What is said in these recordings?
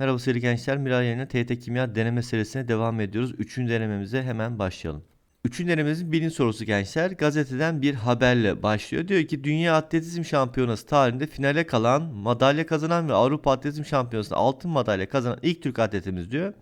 Merhaba sevgili gençler. Miray yayına TYT Kimya deneme serisine devam ediyoruz. Üçüncü denememize hemen başlayalım. Üçüncü denememizin birinci sorusu gençler. Gazeteden bir haberle başlıyor. Diyor ki Dünya Atletizm Şampiyonası tarihinde finale kalan, madalya kazanan ve Avrupa Atletizm Şampiyonası'nda altın madalya kazanan ilk Türk atletimiz diyor.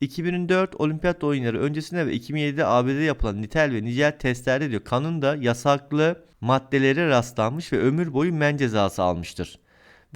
2004 Olimpiyat oyunları öncesinde ve 2007'de ABD'de yapılan nitel ve nicel testlerde diyor kanında yasaklı maddelere rastlanmış ve ömür boyu men cezası almıştır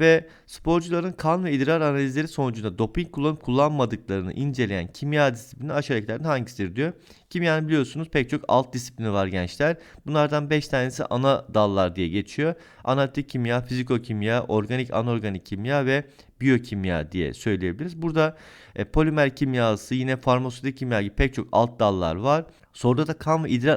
ve sporcuların kan ve idrar analizleri sonucunda doping kullanıp kullanmadıklarını inceleyen kimya disiplini aşağıdakilerden hangisidir diyor. Kimyanın biliyorsunuz pek çok alt disiplini var gençler. Bunlardan 5 tanesi ana dallar diye geçiyor. Analitik kimya, fizikokimya, organik anorganik kimya ve biyokimya diye söyleyebiliriz. Burada e, polimer kimyası, yine farmasötik kimya gibi pek çok alt dallar var. Soruda da kan ve idrar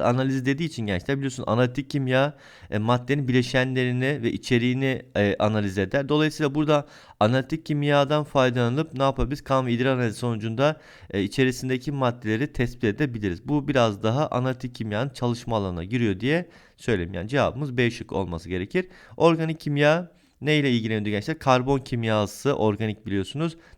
analizi dediği için gençler biliyorsun analitik kimya e, maddenin bileşenlerini ve içeriğini e, analiz eder. Dolayısıyla burada analitik kimyadan faydalanıp ne yapabiliriz? Kan ve idrar analizi sonucunda e, içerisindeki maddeleri tespit edebiliriz. Bu biraz daha analitik kimyanın çalışma alanına giriyor diye söyleyeyim. Yani cevabımız B şık olması gerekir. Organik kimya ne ile ilgileniyor gençler? Karbon kimyası organik biliyorsunuz.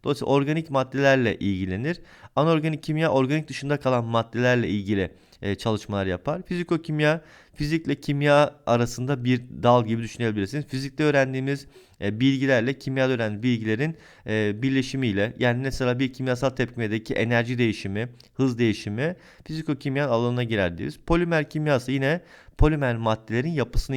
Dolayısıyla organik maddelerle ilgilenir. Anorganik kimya organik dışında kalan maddelerle ilgili e, çalışmalar yapar. Fizikokimya fizikle kimya arasında bir dal gibi düşünebilirsiniz. Fizikte öğrendiğimiz e, bilgilerle kimyada öğrendiğimiz bilgilerin e, birleşimiyle yani mesela bir kimyasal tepkimedeki enerji değişimi, hız değişimi fizikokimya alanına girer diyoruz. Polimer kimyası yine polimer maddelerin yapısını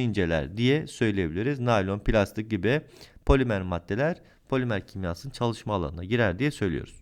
inceler diye söyleyebiliriz. Naylon, plastik gibi polimer maddeler polimer kimyasının çalışma alanına girer diye söylüyoruz.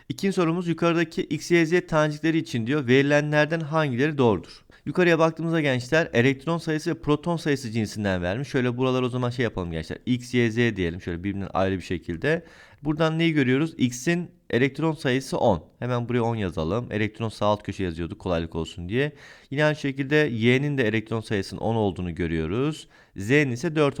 İkinci sorumuz yukarıdaki X, Y, Z tanecikleri için diyor verilenlerden hangileri doğrudur? Yukarıya baktığımızda gençler elektron sayısı ve proton sayısı cinsinden vermiş. Şöyle buralar o zaman şey yapalım gençler. X, Y, Z diyelim şöyle birbirinden ayrı bir şekilde. Buradan neyi görüyoruz? X'in elektron sayısı 10. Hemen buraya 10 yazalım. Elektron sağ alt köşe yazıyorduk kolaylık olsun diye. Yine aynı şekilde Y'nin de elektron sayısının 10 olduğunu görüyoruz. Z'nin ise 4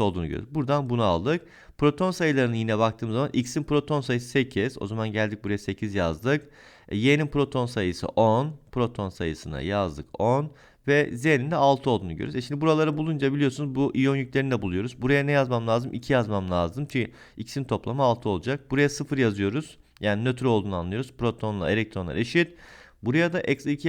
olduğunu görüyoruz. Buradan bunu aldık. Proton sayılarını yine baktığımız zaman X'in proton sayısı 8. O zaman geldik buraya 8 yazdık. E, Y'nin proton sayısı 10. Proton sayısına yazdık 10 ve Z'nin de 6 olduğunu görüyoruz. E şimdi buraları bulunca biliyorsunuz bu iyon yüklerini de buluyoruz. Buraya ne yazmam lazım? 2 yazmam lazım ki X'in toplamı 6 olacak. Buraya 0 yazıyoruz. Yani nötr olduğunu anlıyoruz. Protonla elektronlar eşit. Buraya da eksi 2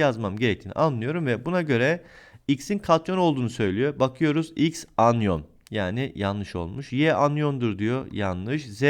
yazmam gerektiğini anlıyorum ve buna göre X'in katyon olduğunu söylüyor. Bakıyoruz X anyon. Yani yanlış olmuş. Y anyondur diyor. Yanlış. Z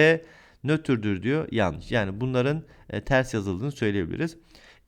nötrdür diyor. Yanlış. Yani bunların e, ters yazıldığını söyleyebiliriz.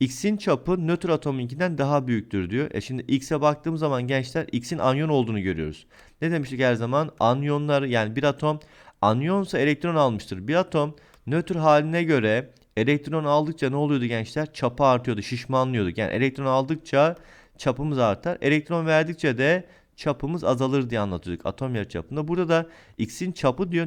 X'in çapı nötr atomunkinden daha büyüktür diyor. E şimdi X'e baktığımız zaman gençler X'in anyon olduğunu görüyoruz. Ne demiştik her zaman? Anyonlar yani bir atom anyonsa elektron almıştır. Bir atom nötr haline göre elektron aldıkça ne oluyordu gençler? Çapı artıyordu, şişmanlıyorduk. Yani elektron aldıkça çapımız artar. Elektron verdikçe de çapımız azalır diye anlatıyorduk atom yarıçapında. Burada da X'in çapı diyor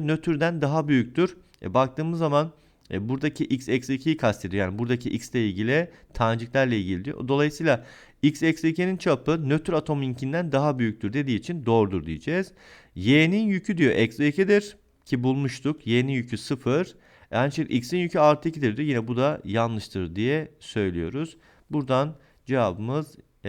nötrden daha büyüktür. E, baktığımız zaman e, buradaki x eksi 2'yi kastediyor. Yani buradaki x ile ilgili taneciklerle ilgili diyor. Dolayısıyla x eksi 2'nin çapı nötr atominkinden daha büyüktür dediği için doğrudur diyeceğiz. y'nin yükü diyor eksi 2'dir ki bulmuştuk. y'nin yükü 0. Yani şimdi x'in yükü artı 2'dir diyor. Yine bu da yanlıştır diye söylüyoruz. Buradan cevabımız e,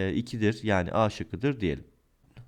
2'dir yani A şıkkıdır diyelim.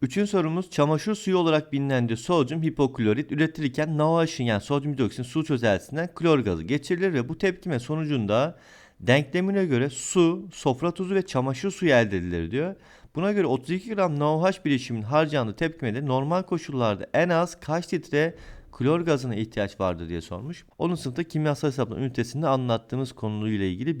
Üçüncü sorumuz çamaşır suyu olarak bilinen diyor sodyum hipoklorit üretilirken NaOH'ın yani sodyum hidroksin su çözeltisinden klor gazı geçirilir ve bu tepkime sonucunda denklemine göre su, sofra tuzu ve çamaşır suyu elde edilir diyor. Buna göre 32 gram NaOH bileşimin harcandığı tepkimede normal koşullarda en az kaç litre klor gazına ihtiyaç vardır diye sormuş. Onun sınıfta kimyasal hesaplama ünitesinde anlattığımız konuyla ilgili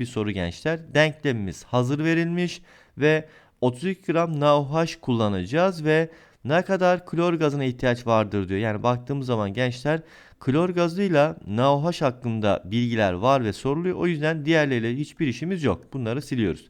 bir soru gençler. Denklemimiz hazır verilmiş ve 32 gram NaOH kullanacağız ve ne kadar klor gazına ihtiyaç vardır diyor. Yani baktığımız zaman gençler klor gazıyla NaOH hakkında bilgiler var ve soruluyor. O yüzden diğerleriyle hiçbir işimiz yok. Bunları siliyoruz.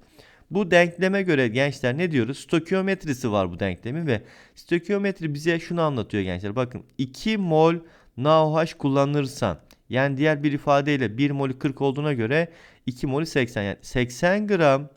Bu denkleme göre gençler ne diyoruz? Stokiyometrisi var bu denklemin ve stokiyometri bize şunu anlatıyor gençler. Bakın 2 mol NaOH kullanırsan yani diğer bir ifadeyle 1 molü 40 olduğuna göre 2 molü 80 yani 80 gram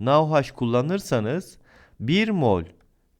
NaOH kullanırsanız 1 mol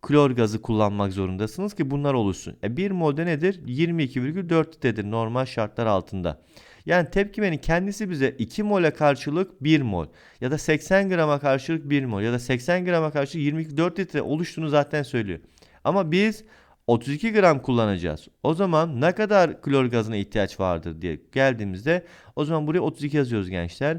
klor gazı kullanmak zorundasınız ki bunlar oluşsun. E 1 molde nedir? 22,4 litredir normal şartlar altında. Yani tepkimenin kendisi bize 2 mole karşılık 1 mol ya da 80 grama karşılık 1 mol ya da 80 grama karşılık 24 litre oluştuğunu zaten söylüyor. Ama biz 32 gram kullanacağız. O zaman ne kadar klor gazına ihtiyaç vardır diye geldiğimizde o zaman buraya 32 yazıyoruz gençler.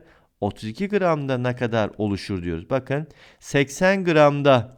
32 gramda ne kadar oluşur diyoruz. Bakın 80 gramda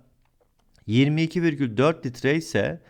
22,4 litre ise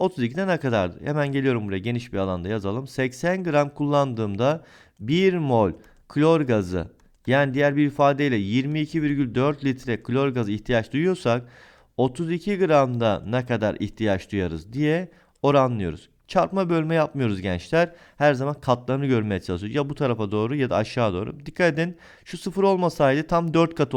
32'de ne kadardı? Hemen geliyorum buraya geniş bir alanda yazalım. 80 gram kullandığımda 1 mol klor gazı yani diğer bir ifadeyle 22,4 litre klor gazı ihtiyaç duyuyorsak 32 gramda ne kadar ihtiyaç duyarız diye oranlıyoruz. Çarpma bölme yapmıyoruz gençler. Her zaman katlarını görmeye çalışıyoruz. Ya bu tarafa doğru ya da aşağı doğru. Dikkat edin şu sıfır olmasaydı tam 4 katı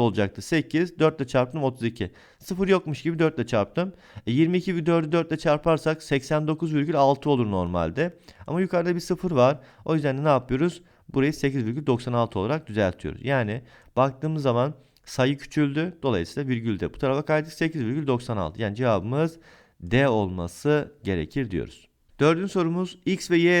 olacaktı. 8, 4 ile çarptım 32. Sıfır yokmuş gibi 4 ile çarptım. E 22 bir 4'ü 4 ile çarparsak 89,6 olur normalde. Ama yukarıda bir sıfır var. O yüzden de ne yapıyoruz? Burayı 8,96 olarak düzeltiyoruz. Yani baktığımız zaman sayı küçüldü. Dolayısıyla virgül de bu tarafa kaydık 8,96. Yani cevabımız D olması gerekir diyoruz. Dördüncü sorumuz X ve Y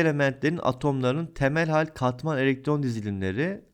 elementlerin atomlarının temel hal katman elektron dizilimleri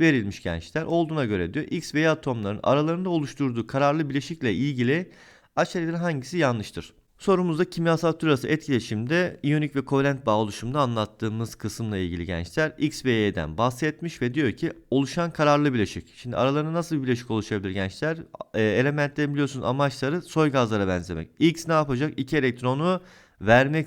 verilmiş gençler. Olduğuna göre diyor X ve Y atomların aralarında oluşturduğu kararlı bileşikle ilgili aşağıdakilerin hangisi yanlıştır? Sorumuzda kimyasal tür arası etkileşimde iyonik ve kovalent bağ oluşumunda anlattığımız kısımla ilgili gençler X ve Y'den bahsetmiş ve diyor ki oluşan kararlı bileşik. Şimdi aralarında nasıl bir bileşik oluşabilir gençler? E, elementlerin biliyorsunuz amaçları soy gazlara benzemek. X ne yapacak? 2 elektronu vermek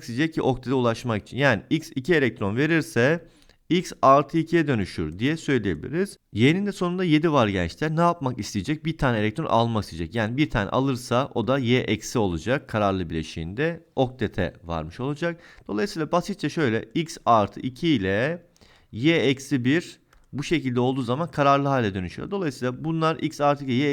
isteyecek ki oktete ulaşmak için. Yani X 2 elektron verirse x artı 2'ye dönüşür diye söyleyebiliriz. Y'nin de sonunda 7 var gençler. Ne yapmak isteyecek? Bir tane elektron almak isteyecek. Yani bir tane alırsa o da Y eksi olacak. Kararlı bileşiğinde oktete varmış olacak. Dolayısıyla basitçe şöyle x artı 2 ile Y eksi 1 bu şekilde olduğu zaman kararlı hale dönüşüyor. Dolayısıyla bunlar x artı 2 y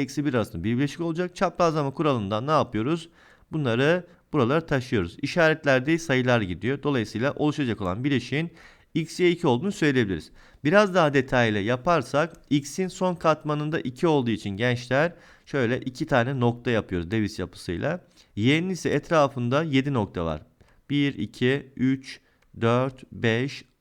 eksi 1 arasında bir bileşik olacak. Çaprazlama kuralından ne yapıyoruz? Bunları buralara taşıyoruz. İşaretler sayılar gidiyor. Dolayısıyla oluşacak olan bileşiğin x'ye 2 olduğunu söyleyebiliriz. Biraz daha detaylı yaparsak x'in son katmanında 2 olduğu için gençler şöyle 2 tane nokta yapıyoruz Davis yapısıyla. Y'nin ise etrafında 7 nokta var. 1, 2, 3, 4, 5,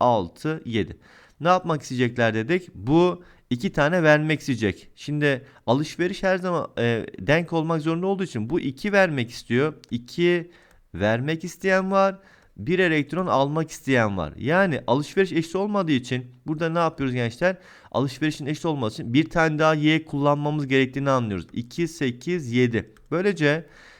6, 7. Ne yapmak isteyecekler dedik? Bu iki tane vermek isteyecek. Şimdi alışveriş her zaman e, denk olmak zorunda olduğu için bu iki vermek istiyor. 2 vermek isteyen var bir elektron almak isteyen var. Yani alışveriş eşit olmadığı için burada ne yapıyoruz gençler? Alışverişin eşit olması için bir tane daha y kullanmamız gerektiğini anlıyoruz. 2, 8, 7. Böylece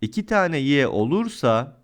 iki tane y olursa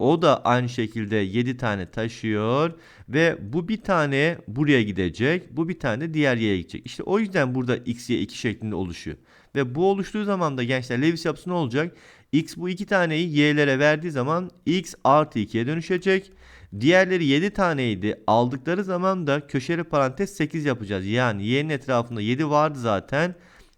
o da aynı şekilde 7 tane taşıyor ve bu bir tane buraya gidecek. Bu bir tane de diğer y'ye gidecek. İşte o yüzden burada x, y 2 şeklinde oluşuyor. Ve bu oluştuğu zaman da gençler Lewis yapısı ne olacak? X bu iki taneyi y'lere verdiği zaman x artı 2'ye dönüşecek. Diğerleri 7 taneydi. Aldıkları zaman da köşeli parantez 8 yapacağız. Yani y'nin etrafında 7 vardı zaten.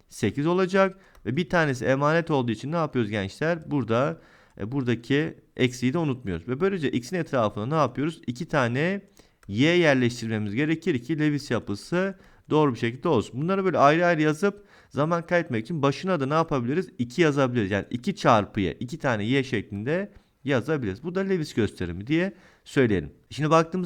8 olacak. Ve bir tanesi emanet olduğu için ne yapıyoruz gençler? Burada buradaki eksiği de unutmuyoruz. Ve böylece x'in etrafına ne yapıyoruz? 2 tane y yerleştirmemiz gerekir ki Lewis yapısı doğru bir şekilde olsun. Bunları böyle ayrı ayrı yazıp zaman kaybetmek için başına da ne yapabiliriz? 2 yazabiliriz. Yani 2 çarpı y 2 tane y şeklinde yazabiliriz. Bu da Lewis gösterimi diye söyleyelim. Şimdi baktığım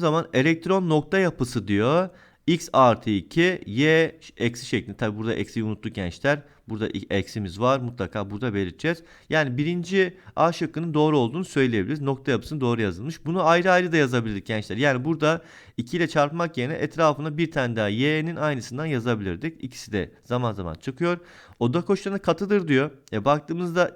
zaman elektron nokta yapısı diyor x artı 2 y eksi şeklinde. Tabi burada eksiyi unuttuk gençler. Burada eksimiz var. Mutlaka burada belirteceğiz. Yani birinci A şıkkının doğru olduğunu söyleyebiliriz. Nokta yapısının doğru yazılmış. Bunu ayrı ayrı da yazabilirdik gençler. Yani burada 2 ile çarpmak yerine etrafına bir tane daha y'nin aynısından yazabilirdik. İkisi de zaman zaman çıkıyor. Oda koşullarına katıdır diyor. E baktığımızda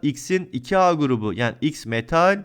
x'in 2A grubu yani x metal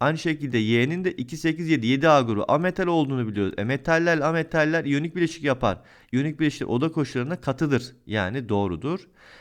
Aynı şekilde Y'nin de 287 7A grubu ametal olduğunu biliyoruz. E metaller ametaller iyonik bileşik yapar. İyonik bileşikler oda koşullarına katıdır. Yani doğrudur.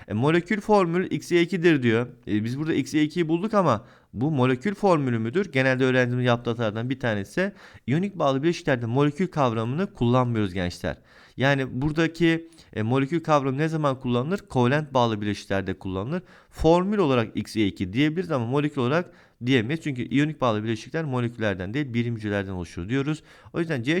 E, molekül formülü X'ye2'dir diyor. E, biz burada X'ye2'yi bulduk ama bu molekül formülü müdür? Genelde öğrencimiz yaptığı hatalardan bir tanesi. İyonik bağlı bileşiklerde molekül kavramını kullanmıyoruz gençler. Yani buradaki e, molekül kavramı ne zaman kullanılır? Kovalent bağlı bileşiklerde kullanılır. Formül olarak X'ye2 diyebiliriz ama molekül olarak diyemeyiz. Çünkü iyonik bağlı bileşikler moleküllerden değil birimcilerden oluşur diyoruz. O yüzden C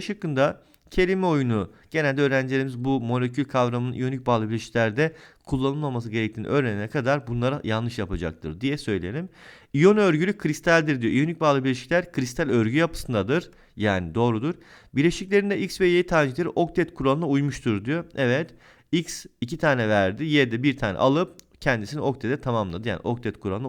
şıkkında kelime oyunu genelde öğrencilerimiz bu molekül kavramının iyonik bağlı bileşiklerde kullanılmaması gerektiğini öğrenene kadar bunlara yanlış yapacaktır diye söyleyelim. İyon örgülü kristaldir diyor. İyonik bağlı bileşikler kristal örgü yapısındadır. Yani doğrudur. Bileşiklerinde X ve Y tanecikleri oktet kuralına uymuştur diyor. Evet. X iki tane verdi. Y de bir tane alıp kendisini oktete tamamladı. Yani oktet kuralına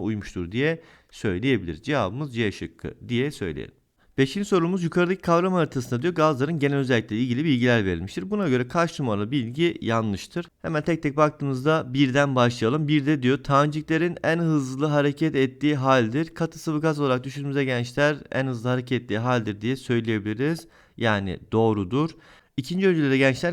uymuştur diye söyleyebiliriz. Cevabımız C şıkkı diye söyleyelim. Beşinci sorumuz yukarıdaki kavram haritasında diyor gazların genel özellikleriyle ilgili bilgiler verilmiştir. Buna göre kaç numaralı bilgi yanlıştır? Hemen tek tek baktığımızda birden başlayalım. Birde diyor taneciklerin en hızlı hareket ettiği haldir. Katı sıvı gaz olarak düşündüğümüzde gençler en hızlı hareket ettiği haldir diye söyleyebiliriz. Yani doğrudur. İkinci öncülde de gençler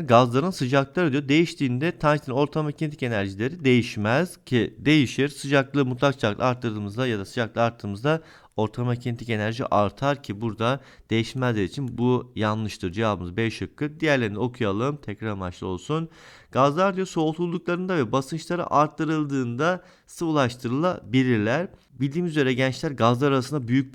gazların sıcaklıkları diyor değiştiğinde taneciklerin ortalama kinetik enerjileri değişmez ki değişir. Sıcaklığı mutlak sıcaklığı arttırdığımızda ya da sıcaklığı arttırdığımızda ortalama kinetik enerji artar ki burada değişmezler için bu yanlıştır. Cevabımız B şıkkı. Diğerlerini okuyalım. Tekrar amaçlı olsun. Gazlar diyor soğutulduklarında ve basınçları arttırıldığında sıvılaştırılabilirler. Bildiğimiz üzere gençler gazlar arasında büyük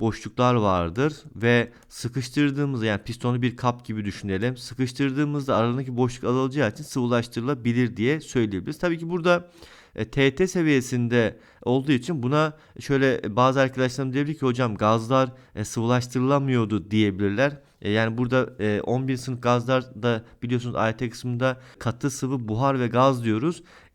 boşluklar vardır ve sıkıştırdığımızda yani pistonu bir kap gibi düşünelim. Sıkıştırdığımızda aralarındaki boşluk azalacağı için sıvılaştırılabilir diye söyleyebiliriz. Tabii ki burada e, TT seviyesinde olduğu için buna şöyle bazı arkadaşlarım diyebilir ki hocam gazlar e, sıvılaştırılamıyordu diyebilirler. E, yani burada e, 11 sınıf gazlar da biliyorsunuz AYT kısmında katı sıvı buhar ve gaz diyoruz.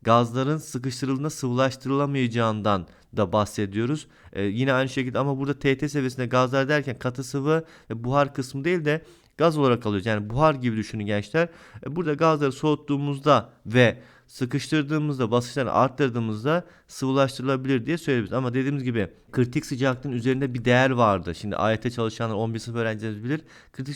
Gazların sıkıştırıldığında sıvılaştırılamayacağından da bahsediyoruz. E, yine aynı şekilde ama burada TT seviyesinde gazlar derken katı sıvı ve buhar kısmı değil de gaz olarak alıyoruz. Yani buhar gibi düşünün gençler. E, burada gazları soğuttuğumuzda ve sıkıştırdığımızda basınçları arttırdığımızda sıvılaştırılabilir diye söyleyebiliriz. Ama dediğimiz gibi kritik sıcaklığın üzerinde bir değer vardı. Şimdi AYT çalışanlar 11 sınıf öğrencilerimiz bilir. Kritik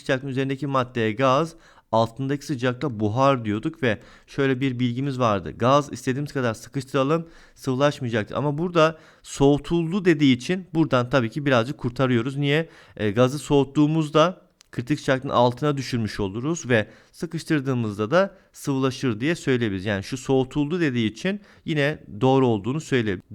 sıcaklığın üzerindeki maddeye gaz altındaki sıcaklığa buhar diyorduk ve şöyle bir bilgimiz vardı. Gaz istediğimiz kadar sıkıştıralım sıvılaşmayacaktı. Ama burada soğutuldu dediği için buradan tabii ki birazcık kurtarıyoruz. Niye? E, gazı soğuttuğumuzda kritik sıcaklığın altına düşürmüş oluruz ve sıkıştırdığımızda da sıvılaşır diye söyleyebiliriz. Yani şu soğutuldu dediği için yine doğru olduğunu söyleyebiliriz.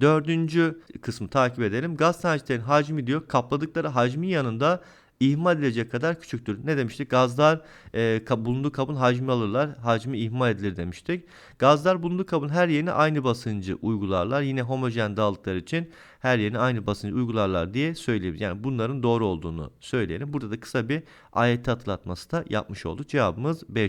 Dördüncü kısmı takip edelim. Gaz taneciklerin hacmi diyor kapladıkları hacmin yanında ihmal edilecek kadar küçüktür. Ne demiştik? Gazlar e, bulunduğu kabın hacmi alırlar. Hacmi ihmal edilir demiştik. Gazlar bulunduğu kabın her yerine aynı basıncı uygularlar. Yine homojen dağılıklar için her yerine aynı basıncı uygularlar diye söyleyebiliriz. Yani bunların doğru olduğunu söyleyelim. Burada da kısa bir ayet hatırlatması da yapmış olduk. Cevabımız B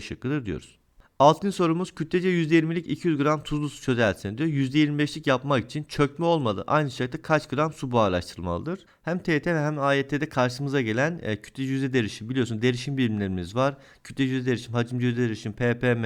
şıkkıdır diyoruz. Altıncı sorumuz kütlece %20'lik 200 gram tuzlu su çözeltisine diyor. %25'lik yapmak için çökme olmadı. Aynı şekilde kaç gram su buharlaştırılmalıdır? Hem TET hem AYT'de karşımıza gelen e, kütlece yüzde derişim biliyorsun derişim birimlerimiz var. Kütlece yüzde derişim, hacimci yüzde derişim, ppm,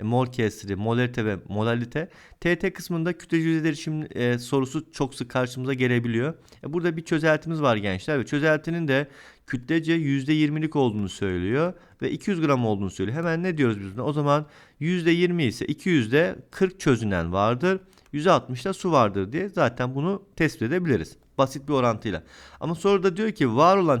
mol kesri, molarite ve molalite. TT kısmında kütlece yüzde derişim e, sorusu çok sık karşımıza gelebiliyor. E, burada bir çözeltimiz var gençler ve çözeltinin de kütlece %20'lik olduğunu söylüyor ve 200 gram olduğunu söylüyor. Hemen ne diyoruz biz buna? O zaman %20 ise 200'de 40 çözünen vardır. %60'da su vardır diye zaten bunu tespit edebiliriz. Basit bir orantıyla. Ama soruda diyor ki var olan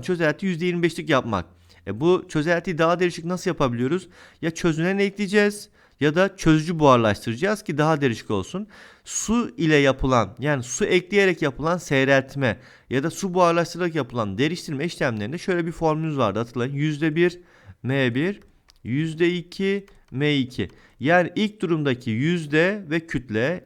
çözelti %25'lik yapmak. E bu çözeltiyi daha değişik nasıl yapabiliyoruz? Ya çözünen ekleyeceğiz ya da çözücü buharlaştıracağız ki daha değişik olsun. Su ile yapılan yani su ekleyerek yapılan seyreltme ya da su buharlaştırarak yapılan deriştirme işlemlerinde şöyle bir formülümüz vardı hatırlayın. %1 M1 %2 M2. Yani ilk durumdaki yüzde ve kütle,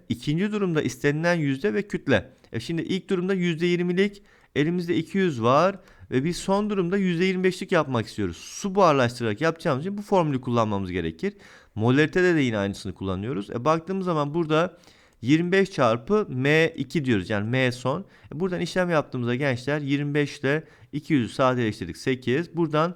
ikinci durumda istenilen yüzde ve kütle. E şimdi ilk durumda %20'lik elimizde 200 var ve biz son durumda %25'lik yapmak istiyoruz. Su buharlaştırarak yapacağımız için bu formülü kullanmamız gerekir. Molaritede de yine aynısını kullanıyoruz. E baktığımız zaman burada 25 çarpı M2 diyoruz. Yani M son. E buradan işlem yaptığımızda gençler 25 ile 200'ü sadeleştirdik 8. Buradan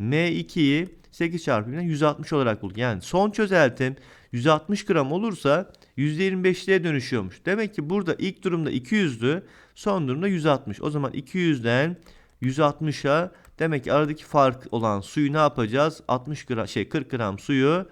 M2'yi 8 çarpı 160 olarak bulduk. Yani son çözeltim 160 gram olursa %25'liğe dönüşüyormuş. Demek ki burada ilk durumda 200'dü. Son durumda 160. O zaman 200'den 160'a demek ki aradaki fark olan suyu ne yapacağız? 60 gram şey 40 gram suyu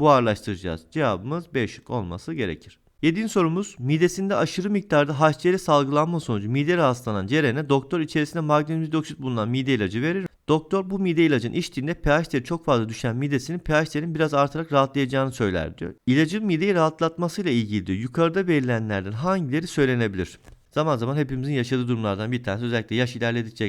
buharlaştıracağız. Cevabımız B şık olması gerekir. Yediğin sorumuz midesinde aşırı miktarda HCl salgılanma sonucu mide rahatsızlanan Ceren'e doktor içerisinde magnezyum dioksit bulunan mide ilacı verir. Doktor bu mide ilacını içtiğinde pH değeri çok fazla düşen midesinin pH değerinin biraz artarak rahatlayacağını söyler diyor. İlacın mideyi rahatlatmasıyla ilgili diyor. Yukarıda verilenlerden hangileri söylenebilir? Zaman zaman hepimizin yaşadığı durumlardan bir tanesi özellikle yaş ilerledikçe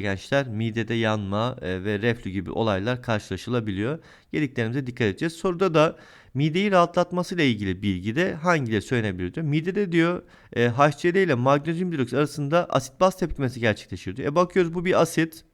gençler midede yanma e, ve reflü gibi olaylar karşılaşılabiliyor. Yediklerimize dikkat edeceğiz. Soruda da mideyi rahatlatması ile ilgili bilgi de hangileri söylenebilir diyor. Midede diyor e, HCl ile magnezyum dioksit arasında asit baz tepkimesi gerçekleşiyor diyor. E bakıyoruz bu bir asit.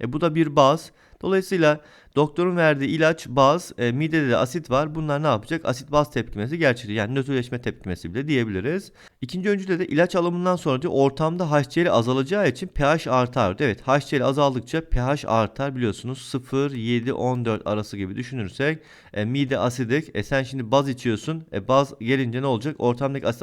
E bu da bir baz. Dolayısıyla Doktorun verdiği ilaç baz, e, midede de asit var. Bunlar ne yapacak? Asit baz tepkimesi gerçekleşecek. Yani nötrleşme tepkimesi bile diyebiliriz. İkinci öncülde de ilaç alımından sonra diyor ortamda HCl azalacağı için pH artar. Evet HCl azaldıkça pH artar biliyorsunuz 0, 7, 14 arası gibi düşünürsek e, mide asidik. E sen şimdi baz içiyorsun. E baz gelince ne olacak? Ortamdaki asit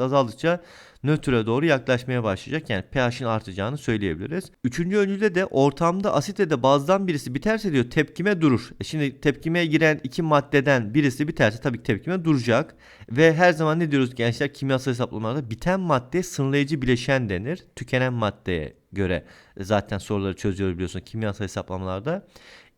azaldıkça nötre doğru yaklaşmaya başlayacak. Yani pH'in artacağını söyleyebiliriz. Üçüncü öncülde de ortamda asit ve de bazdan birisi biterse diyor tepkime durur. E şimdi tepkimeye giren iki maddeden birisi biterse tabii ki tepkime duracak. Ve her zaman ne diyoruz gençler kimyasal hesaplamalarda biten madde sınırlayıcı bileşen denir. Tükenen maddeye göre zaten soruları çözüyoruz biliyorsun kimyasal hesaplamalarda.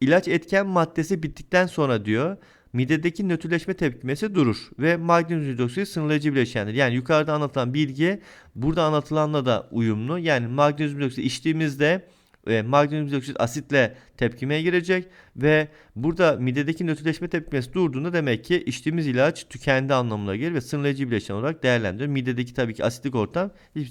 İlaç etken maddesi bittikten sonra diyor midedeki nötrleşme tepkimesi durur ve magnezyum hidroksit sınırlayıcı bileşendir. Yani yukarıda anlatılan bilgi burada anlatılanla da uyumlu. Yani magnezyum hidroksit içtiğimizde e, magnezyum hidroksit asitle tepkimeye girecek ve burada midedeki nötrleşme tepkimesi durduğunda demek ki içtiğimiz ilaç tükendi anlamına gelir ve sınırlayıcı bileşen olarak değerlendirilir. Midedeki tabii ki asitlik ortam hiçbir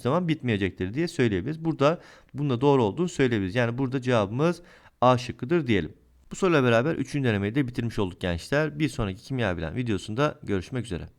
zaman bitmeyecektir diye söyleyebiliriz. Burada bunun da doğru olduğunu söyleyebiliriz. Yani burada cevabımız A şıkkıdır diyelim. Bu soruyla beraber 3. denemeyi de bitirmiş olduk gençler. Bir sonraki kimya bilen videosunda görüşmek üzere.